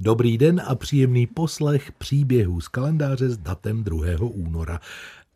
Dobrý den a příjemný poslech příběhů z kalendáře s datem 2. února.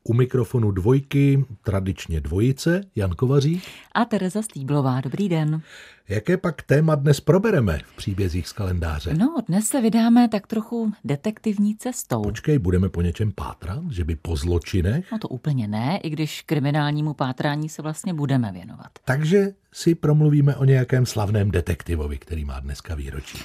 U mikrofonu dvojky, tradičně dvojice, Jan Kovařík. A Tereza Stýblová, dobrý den. Jaké pak téma dnes probereme v příbězích z kalendáře? No, dnes se vydáme tak trochu detektivní cestou. Počkej, budeme po něčem pátrat, že by po zločinech? No to úplně ne, i když kriminálnímu pátrání se vlastně budeme věnovat. Takže si promluvíme o nějakém slavném detektivovi, který má dneska výročí.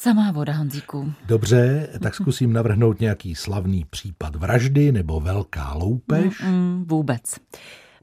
Samá voda, Honzíku. Dobře, tak zkusím navrhnout nějaký slavný případ vraždy nebo velká loupež. Mm, mm, vůbec.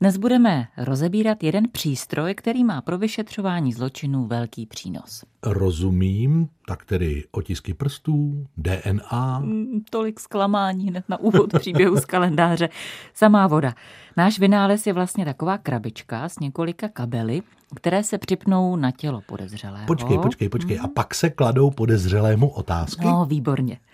Dnes budeme rozebírat jeden přístroj, který má pro vyšetřování zločinů velký přínos. Rozumím, tak tedy otisky prstů, DNA. Mm, tolik zklamání hned na úvod příběhu z kalendáře. Samá voda. Náš vynález je vlastně taková krabička s několika kabely, které se připnou na tělo podezřelého. Počkej, počkej, počkej. A pak se kladou podezřelému otázky? No, výborně.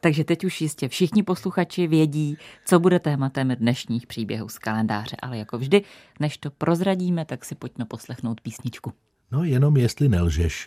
Takže teď už jistě všichni posluchači vědí, co bude tématem dnešních příběhů z kalendáře. Ale jako vždy, než to prozradíme, tak si pojďme poslechnout písničku. No, jenom jestli nelžeš.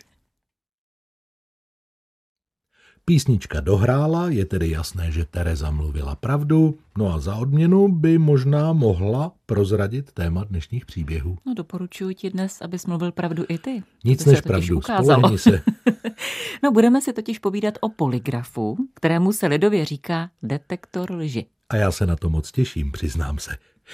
Písnička dohrála, je tedy jasné, že Tereza mluvila pravdu, no a za odměnu by možná mohla prozradit téma dnešních příběhů. No doporučuji ti dnes, abys mluvil pravdu i ty. Nic než pravdu, spolehni se. no budeme si totiž povídat o poligrafu, kterému se lidově říká detektor lži. A já se na to moc těším, přiznám se.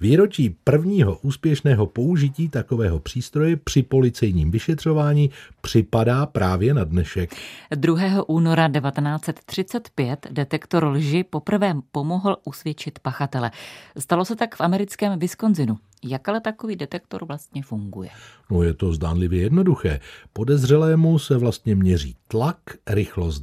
Výročí prvního úspěšného použití takového přístroje při policejním vyšetřování připadá právě na dnešek. 2. února 1935 detektor lži poprvé pomohl usvědčit pachatele. Stalo se tak v americkém Wisconsinu. Jak ale takový detektor vlastně funguje? No je to zdánlivě jednoduché. Podezřelému se vlastně měří tlak, rychlost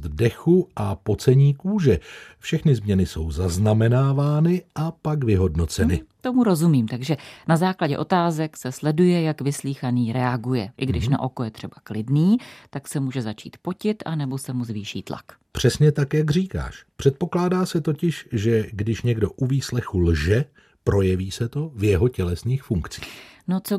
dechu a pocení kůže. Všechny změny jsou zaznamenávány a pak vyhodnoceny. Hmm, tomu rozumím, takže na základě otázek se sleduje, jak vyslíchaný reaguje. I když hmm. na oko je třeba klidný, tak se může začít potit a nebo se mu zvýší tlak. Přesně tak, jak říkáš. Předpokládá se totiž, že když někdo u výslechu lže, projeví se to v jeho tělesných funkcích. No co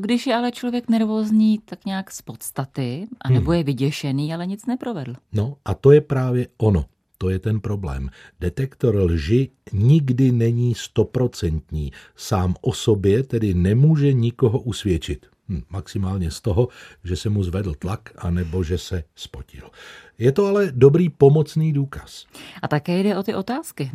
když je ale člověk nervózní tak nějak z podstaty, anebo hmm. je vyděšený, ale nic neprovedl? No a to je právě ono. To je ten problém. Detektor lži nikdy není stoprocentní. Sám o sobě tedy nemůže nikoho usvědčit. Hm, maximálně z toho, že se mu zvedl tlak, anebo že se spotil. Je to ale dobrý pomocný důkaz. A také jde o ty otázky,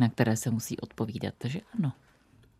na které se musí odpovídat, že ano.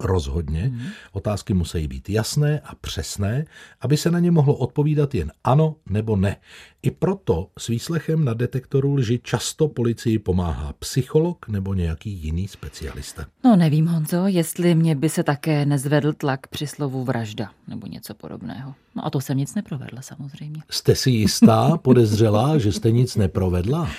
Rozhodně. Hmm. Otázky musí být jasné a přesné, aby se na ně mohlo odpovídat jen ano nebo ne. I proto s výslechem na detektoru lži často policii pomáhá psycholog nebo nějaký jiný specialista. No nevím, Honzo, jestli mě by se také nezvedl tlak při slovu vražda nebo něco podobného. No a to jsem nic neprovedla samozřejmě. Jste si jistá, podezřela, že jste nic neprovedla?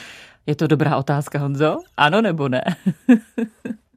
Je to dobrá otázka, Honzo? Ano nebo ne?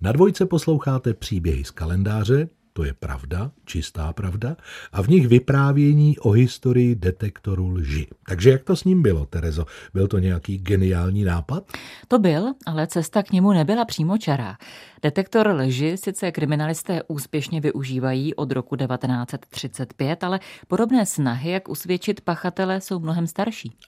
Na dvojce posloucháte příběhy z kalendáře, to je pravda, čistá pravda, a v nich vyprávění o historii detektoru lži. Takže jak to s ním bylo, Terezo? Byl to nějaký geniální nápad? To byl, ale cesta k němu nebyla přímo čará. Detektor lži sice kriminalisté úspěšně využívají od roku 1935, ale podobné snahy, jak usvědčit pachatele, jsou mnohem starší.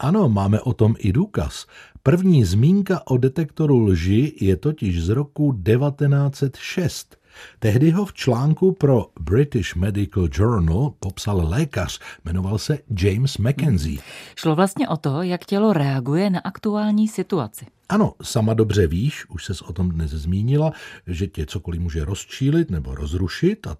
Ano, máme o tom i důkaz. První zmínka o detektoru lži je totiž z roku 1906. Tehdy ho v článku pro British Medical Journal popsal lékař, jmenoval se James Mackenzie. Šlo vlastně o to, jak tělo reaguje na aktuální situaci. Ano, sama dobře víš, už ses o tom dnes zmínila, že tě cokoliv může rozčílit nebo rozrušit a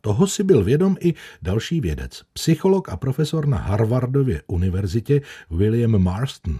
toho si byl vědom i další vědec, psycholog a profesor na Harvardově univerzitě William Marston.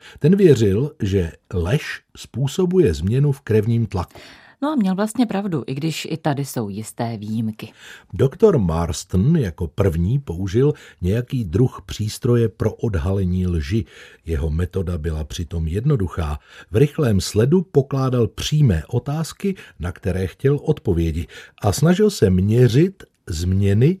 Ten věřil, že lež způsobuje změnu v krevním tlaku. No a měl vlastně pravdu, i když i tady jsou jisté výjimky. Doktor Marston jako první použil nějaký druh přístroje pro odhalení lži. Jeho metoda byla přitom jednoduchá. V rychlém sledu pokládal přímé otázky, na které chtěl odpovědi a snažil se měřit změny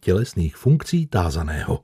tělesných funkcí tázaného.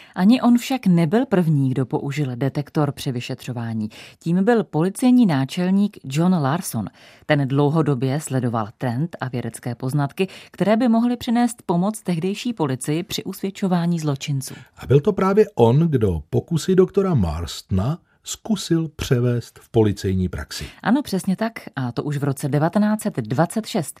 Ani on však nebyl první, kdo použil detektor při vyšetřování. Tím byl policejní náčelník John Larson. Ten dlouhodobě sledoval trend a vědecké poznatky, které by mohly přinést pomoc tehdejší policii při usvědčování zločinců. A byl to právě on, kdo pokusy doktora Marstna zkusil převést v policejní praxi. Ano, přesně tak. A to už v roce 1926,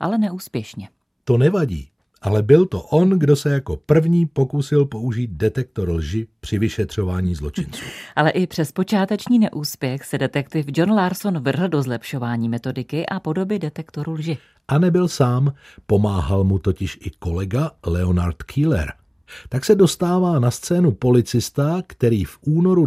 ale neúspěšně. To nevadí, ale byl to on, kdo se jako první pokusil použít detektor lži při vyšetřování zločinců. Ale i přes počáteční neúspěch se detektiv John Larson vrhl do zlepšování metodiky a podoby detektoru lži. A nebyl sám, pomáhal mu totiž i kolega Leonard Keeler – tak se dostává na scénu policista, který v únoru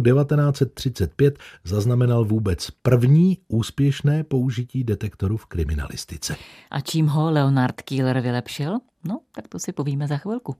1935 zaznamenal vůbec první úspěšné použití detektoru v kriminalistice. A čím ho Leonard Keeler vylepšil? No, tak to si povíme za chvilku.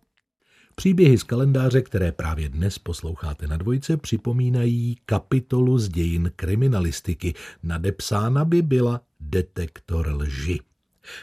Příběhy z kalendáře, které právě dnes posloucháte na dvojce, připomínají kapitolu z dějin kriminalistiky. Nadepsána by byla Detektor lži.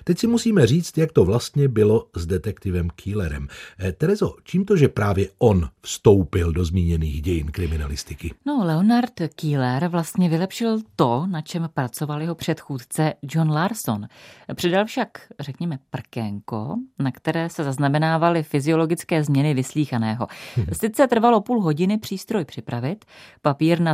Teď si musíme říct, jak to vlastně bylo s detektivem Keelerem. Eh, Terezo, čím to, že právě on vstoupil do zmíněných dějin kriminalistiky? No, Leonard Keeler vlastně vylepšil to, na čem pracoval jeho předchůdce John Larson. Přidal však, řekněme, prkénko, na které se zaznamenávaly fyziologické změny vyslíchaného. Sice trvalo půl hodiny přístroj připravit, papír na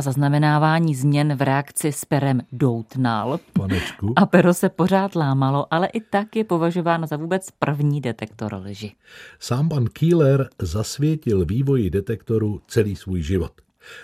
zaznamenávání změn v reakci s perem doutnal Panečku. a pero se pořád lámalo, ale i tak je považován za vůbec první detektor lži. Sám pan Keeler zasvětil vývoji detektoru celý svůj život.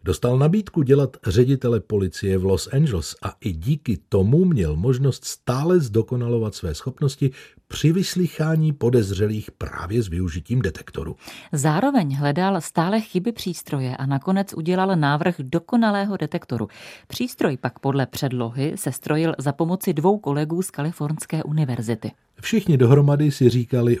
Dostal nabídku dělat ředitele policie v Los Angeles a i díky tomu měl možnost stále zdokonalovat své schopnosti při vyslychání podezřelých právě s využitím detektoru. Zároveň hledal stále chyby přístroje a nakonec udělal návrh dokonalého detektoru. Přístroj pak podle předlohy se strojil za pomoci dvou kolegů z Kalifornské univerzity. Všichni dohromady si říkali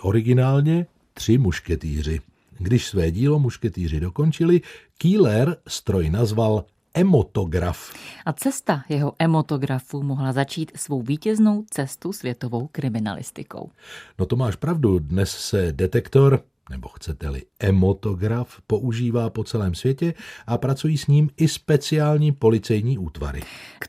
originálně tři mušketýři. Když své dílo mušketýři dokončili, Keeler stroj nazval emotograf. A cesta jeho emotografu mohla začít svou vítěznou cestu světovou kriminalistikou. No to máš pravdu, dnes se detektor, nebo chcete-li emotograf, používá po celém světě a pracují s ním i speciální policejní útvary. K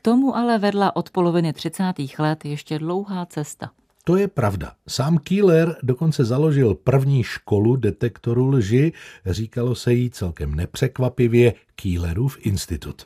tomu ale vedla od poloviny 30. let ještě dlouhá cesta. To je pravda. Sám Keeler dokonce založil první školu detektoru lži, říkalo se jí celkem nepřekvapivě Keelerův institut.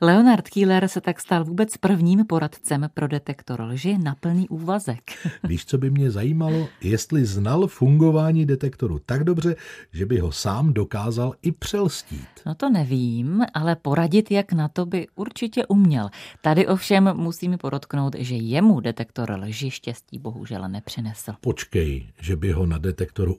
Leonard Keeler se tak stal vůbec prvním poradcem pro detektor lži na plný úvazek. Víš, co by mě zajímalo? Jestli znal fungování detektoru tak dobře, že by ho sám dokázal i přelstít. No to nevím, ale poradit, jak na to by určitě uměl. Tady ovšem musím podotknout, že jemu detektor lži štěstí bohužel nepřinesl. Počkej, že by ho na detektoru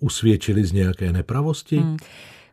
usvědčili z nějaké nepravosti? Hmm.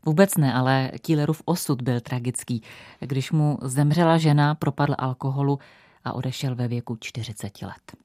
Vůbec ne, ale Kýlerův osud byl tragický. Když mu zemřela žena, propadl alkoholu a odešel ve věku 40 let.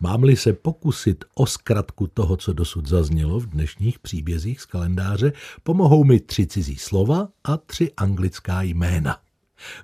Mám-li se pokusit o zkratku toho, co dosud zaznělo v dnešních příbězích z kalendáře, pomohou mi tři cizí slova a tři anglická jména.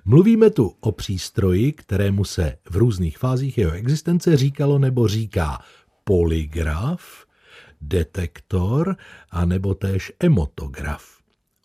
Mluvíme tu o přístroji, kterému se v různých fázích jeho existence říkalo nebo říká poligraf, detektor a nebo též emotograf.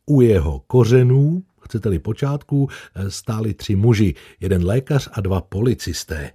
U jeho kořenů, chcete-li počátku, stáli tři muži, jeden lékař a dva policisté.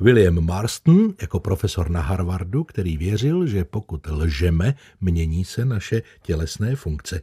William Marston jako profesor na Harvardu, který věřil, že pokud lžeme, mění se naše tělesné funkce.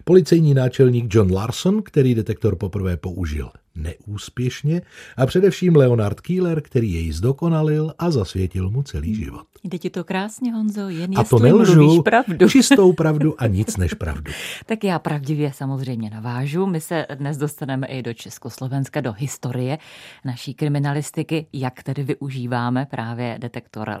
Policejní náčelník John Larson, který detektor poprvé použil neúspěšně, a především Leonard Keeler, který jej zdokonalil a zasvětil mu celý život. Jde ti to krásně, Honzo, jen a to nelžu, pravdu. čistou pravdu a nic než pravdu. tak já pravdivě samozřejmě navážu. My se dnes dostaneme i do Československa, do historie naší kriminalistiky, jak tedy využíváme právě detektor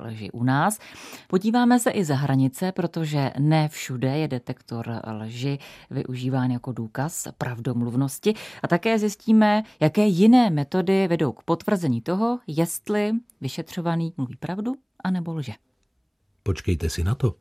lži u nás. Podíváme se i za hranice, protože ne všude je detektor lži využíván jako důkaz pravdomluvnosti a také zjistíme, jaké jiné metody vedou k potvrzení toho, jestli vyšetřovaný mluví pravdu anebo lže. Počkejte si na to.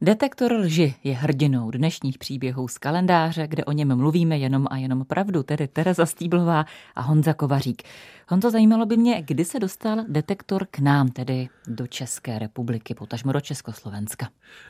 Detektor lži je hrdinou dnešních příběhů z kalendáře, kde o něm mluvíme jenom a jenom pravdu, tedy Tereza Stýblová a Honza Kovařík. Honzo, zajímalo by mě, kdy se dostal detektor k nám, tedy do České republiky, potažmo do Československa.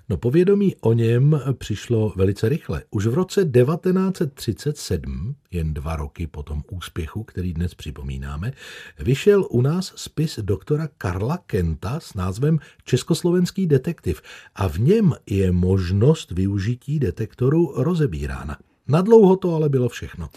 No povědomí o něm přišlo velice rychle. Už v roce 1937, jen dva roky po tom úspěchu, který dnes připomínáme, vyšel u nás spis doktora Karla Kenta s názvem Československý detektiv a v něm je možnost využití detektoru rozebírána. Nadlouho to ale bylo všechno.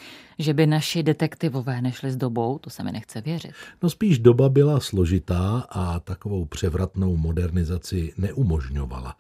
Že by naši detektivové nešli s dobou, to se mi nechce věřit. No spíš doba byla složitá a takovou převratnou modernizaci neumožňovala.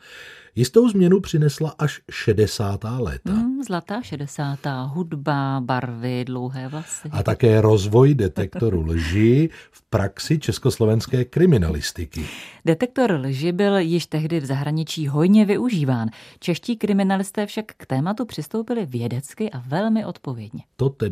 Jistou změnu přinesla až 60. léta. Mm, zlatá 60. hudba, barvy, dlouhé vlasy. A také rozvoj detektoru lži v praxi československé kriminalistiky. Detektor lži byl již tehdy v zahraničí hojně využíván. Čeští kriminalisté však k tématu přistoupili vědecky a velmi odpovědně. To tedy.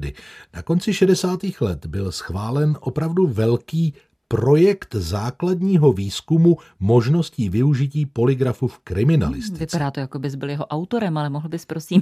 Na konci 60. let byl schválen opravdu velký projekt základního výzkumu možností využití poligrafu v kriminalistice. Vypadá to, jako bys byl jeho autorem, ale mohl bys prosím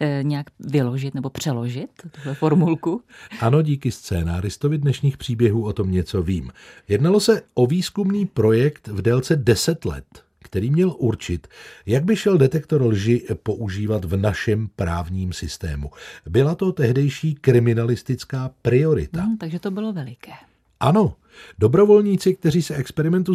eh, nějak vyložit nebo přeložit tuhle formulku? Ano, díky scénáristovi dnešních příběhů o tom něco vím. Jednalo se o výzkumný projekt v délce 10 let, který měl určit, jak by šel detektor lži používat v našem právním systému. Byla to tehdejší kriminalistická priorita. Hmm, takže to bylo veliké. Ano, Dobrovolníci, kteří se experimentu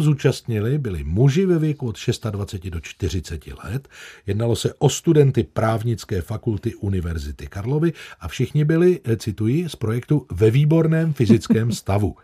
zúčastnili, byli muži ve věku od 26 do 40 let. Jednalo se o studenty právnické fakulty Univerzity Karlovy a všichni byli, cituji, z projektu ve výborném fyzickém stavu.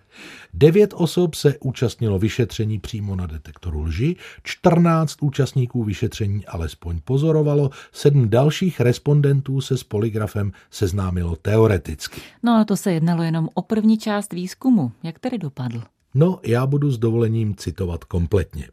Devět osob se účastnilo vyšetření přímo na detektoru lži, 14 účastníků vyšetření alespoň pozorovalo, sedm dalších respondentů se s poligrafem seznámilo teoreticky. No a to se jednalo jenom o první část výzkumu. Jak tedy dopadl? No, já budu s dovolením citovat kompletně.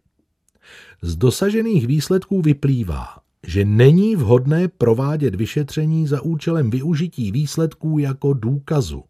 Z dosažených výsledků vyplývá, že není vhodné provádět vyšetření za účelem využití výsledků jako důkazu.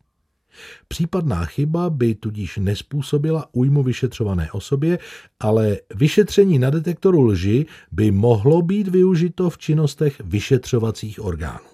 Případná chyba by tudíž nespůsobila újmu vyšetřované osobě, ale vyšetření na detektoru lži by mohlo být využito v činnostech vyšetřovacích orgánů.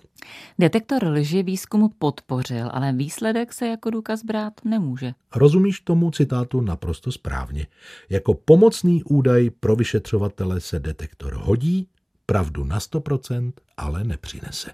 Detektor lži výzkumu podpořil, ale výsledek se jako důkaz brát nemůže. Rozumíš tomu citátu naprosto správně. Jako pomocný údaj pro vyšetřovatele se detektor hodí, pravdu na 100%, ale nepřinese.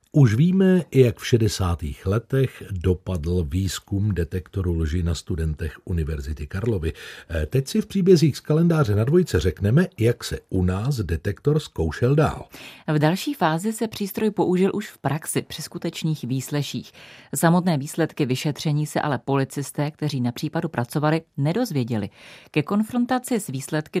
Už víme, jak v 60. letech dopadl výzkum detektoru lži na studentech Univerzity Karlovy. E, teď si v příbězích z kalendáře na dvojce řekneme, jak se u nás detektor zkoušel dál. V další fázi se přístroj použil už v praxi při skutečných výsleších. Samotné výsledky vyšetření se ale policisté, kteří na případu pracovali, nedozvěděli. Ke konfrontaci s výsledky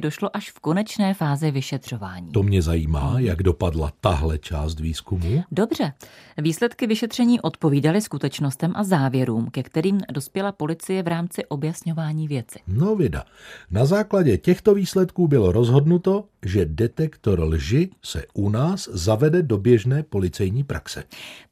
došlo až v konečné fázi vyšetřování. To mě zajímá, jak dopadla tahle část výzkumu. Dobře. Výsledky vyšetření odpovídaly skutečnostem a závěrům, ke kterým dospěla policie v rámci objasňování věci. No vida. Na základě těchto výsledků bylo rozhodnuto, že detektor lži se u nás zavede do běžné policejní praxe.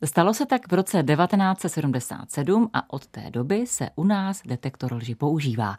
Stalo se tak v roce 1977 a od té doby se u nás detektor lži používá.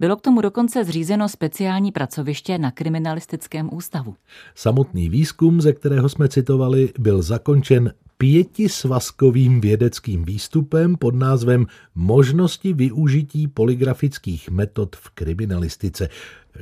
Bylo k tomu dokonce zřízeno speciální pracoviště na kriminalistickém ústavu. Samotný výzkum, ze kterého jsme citovali, byl zakončen pětisvazkovým vědeckým výstupem pod názvem Možnosti využití poligrafických metod v kriminalistice.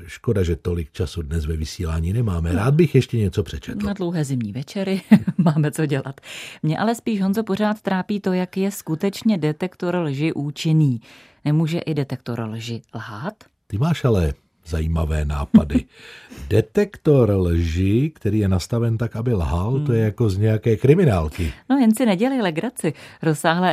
Škoda, že tolik času dnes ve vysílání nemáme. Rád bych ještě něco přečetl. Na dlouhé zimní večery máme co dělat. Mě ale spíš, Honzo, pořád trápí to, jak je skutečně detektor lži účinný. Nemůže i detektor lži lhát? Ty máš ale zajímavé nápady. Detektor lži, který je nastaven tak, aby lhal, hmm. to je hmm. jako z nějaké kriminálky. No jen si nedělej legraci. Rozsáhlé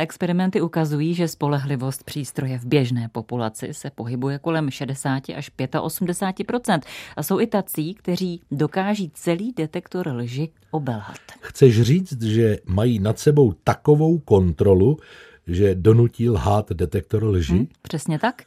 experimenty ukazují, že spolehlivost přístroje v běžné populaci se pohybuje kolem 60 až 85% A jsou i tací, kteří dokáží celý detektor lži obelhat. Chceš říct, že mají nad sebou takovou kontrolu, že donutí lhát detektor lži? Hmm, přesně tak.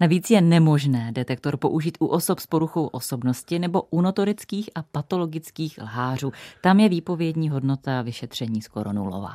Navíc je nemožné detektor použít u osob s poruchou osobnosti nebo u notorických a patologických lhářů. Tam je výpovědní hodnota vyšetření skoro nulová.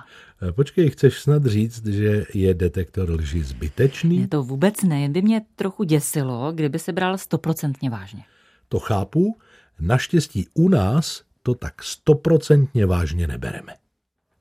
Eh, počkej, chceš snad říct, že je detektor lži zbytečný? Je to vůbec ne, jen by mě trochu děsilo, kdyby se bral stoprocentně vážně. To chápu, naštěstí u nás to tak stoprocentně vážně nebereme.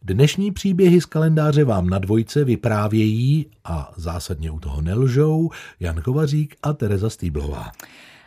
Dnešní příběhy z kalendáře vám na dvojce vyprávějí a zásadně u toho nelžou Jan Kovařík a Tereza Stýblová.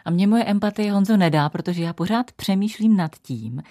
A mě moje empatie, Honzo, nedá, protože já pořád přemýšlím nad tím,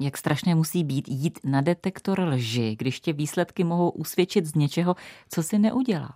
jak strašné musí být jít na detektor lži, když tě výsledky mohou usvědčit z něčeho, co si neudělal.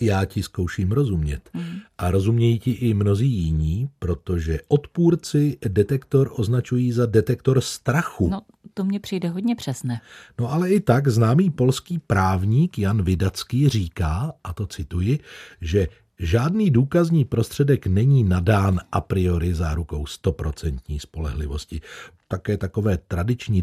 Já ti zkouším rozumět. Mm. A rozumějí ti i mnozí jiní, protože odpůrci detektor označují za detektor strachu. No, to mně přijde hodně přesné. No ale i tak známý polský právník Jan Vidacký říká, a to cituji, že Žádný důkazní prostředek není nadán a priori zárukou stoprocentní spolehlivosti. Také takové tradiční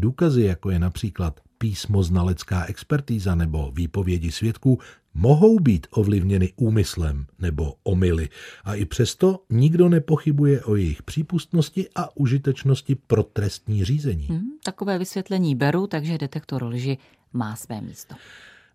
důkazy, jako je například písmo znalecká expertíza nebo výpovědi svědků, mohou být ovlivněny úmyslem nebo omily. A i přesto nikdo nepochybuje o jejich přípustnosti a užitečnosti pro trestní řízení. Hmm, takové vysvětlení beru, takže detektor lži má své místo.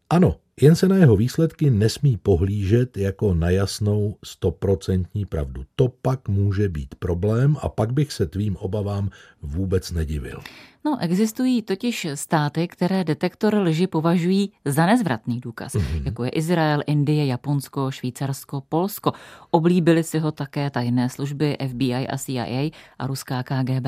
Ano, jen se na jeho výsledky nesmí pohlížet jako na jasnou stoprocentní pravdu. To pak může být problém a pak bych se tvým obavám vůbec nedivil. No, existují totiž státy, které detektor lži považují za nezvratný důkaz, mm-hmm. jako je Izrael, Indie, Japonsko, Švýcarsko, Polsko. Oblíbili si ho také tajné služby FBI a CIA a ruská KGB.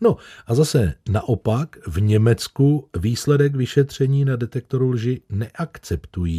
No a zase naopak v Německu výsledek vyšetření na detektoru lži neakceptují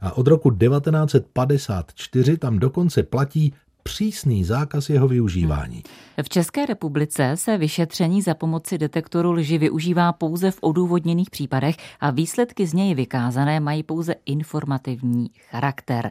a od roku 1954 tam dokonce platí přísný zákaz jeho využívání. V České republice se vyšetření za pomoci detektoru lži využívá pouze v odůvodněných případech a výsledky z něj vykázané mají pouze informativní charakter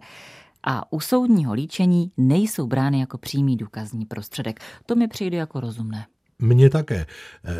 a u soudního líčení nejsou brány jako přímý důkazní prostředek. To mi přijde jako rozumné. Mně také.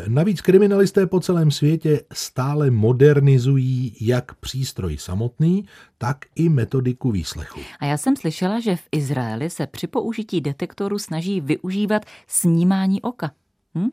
Navíc kriminalisté po celém světě stále modernizují jak přístroj samotný, tak i metodiku výslechu. A já jsem slyšela, že v Izraeli se při použití detektoru snaží využívat snímání oka. Hm?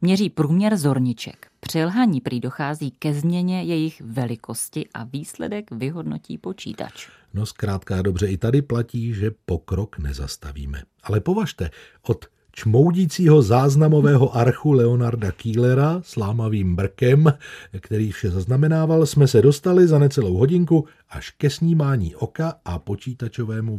Měří průměr zorniček. Při lhaní prý dochází ke změně jejich velikosti a výsledek vyhodnotí počítač. No zkrátka dobře, i tady platí, že pokrok nezastavíme. Ale považte, od čmoudícího záznamového archu Leonarda Kielera s lámavým brkem, který vše zaznamenával, jsme se dostali za necelou hodinku až ke snímání oka a počítačovému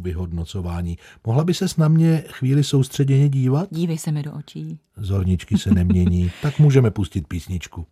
vyhodnocování. Mohla by se na mě chvíli soustředěně dívat? Dívej se mi do očí. Zorničky se nemění, tak můžeme pustit písničku.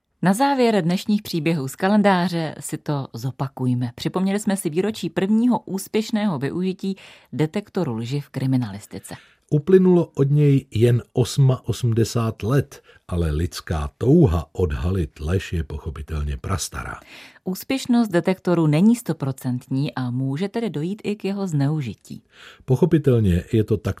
Na závěr dnešních příběhů z kalendáře si to zopakujme. Připomněli jsme si výročí prvního úspěšného využití detektoru lži v kriminalistice. Uplynulo od něj jen 88 let, ale lidská touha odhalit lež je pochopitelně prastará. Úspěšnost detektoru není stoprocentní a může tedy dojít i k jeho zneužití. Pochopitelně je to tak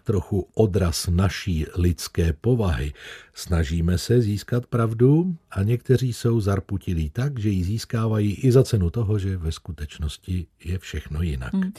trochu odraz naší lidské povahy. Snažíme se získat pravdu a někteří jsou zarputilí tak, že ji získávají i za cenu toho, že ve skutečnosti je všechno jinak. Hmm.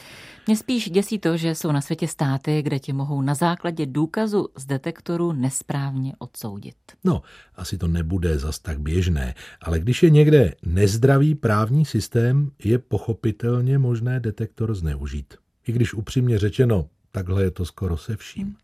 Mě spíš děsí to, že jsou na světě státy, kde ti mohou na základě důkazu z detektoru nesprávně odsoudit. No, asi to nebude zas tak běžné, ale když je někde nezdravý právní systém, je pochopitelně možné detektor zneužít. I když upřímně řečeno, takhle je to skoro se vším.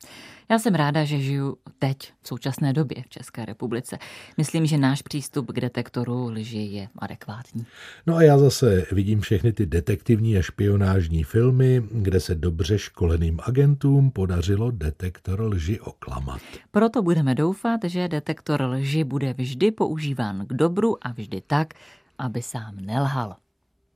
Já jsem ráda, že žiju teď, v současné době v České republice. Myslím, že náš přístup k detektoru lži je adekvátní. No a já zase vidím všechny ty detektivní a špionážní filmy, kde se dobře školeným agentům podařilo detektor lži oklamat. Proto budeme doufat, že detektor lži bude vždy používán k dobru a vždy tak, aby sám nelhal.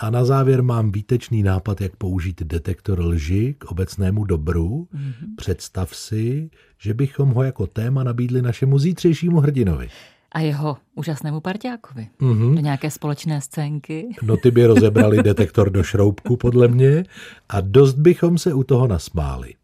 A na závěr mám výtečný nápad, jak použít detektor lži k obecnému dobru. Mm-hmm. Představ si, že bychom ho jako téma nabídli našemu zítřejšímu hrdinovi. A jeho úžasnému parťákovi. Mm-hmm. Do nějaké společné scénky. No ty by rozebrali detektor do šroubku, podle mě, a dost bychom se u toho nasmáli.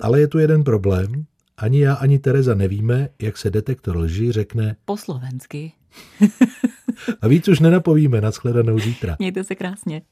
Ale je tu jeden problém. Ani já, ani Tereza nevíme, jak se detektor lži řekne po slovensky. A víc už nenapovíme, nashledanou zítra. Mějte se krásně.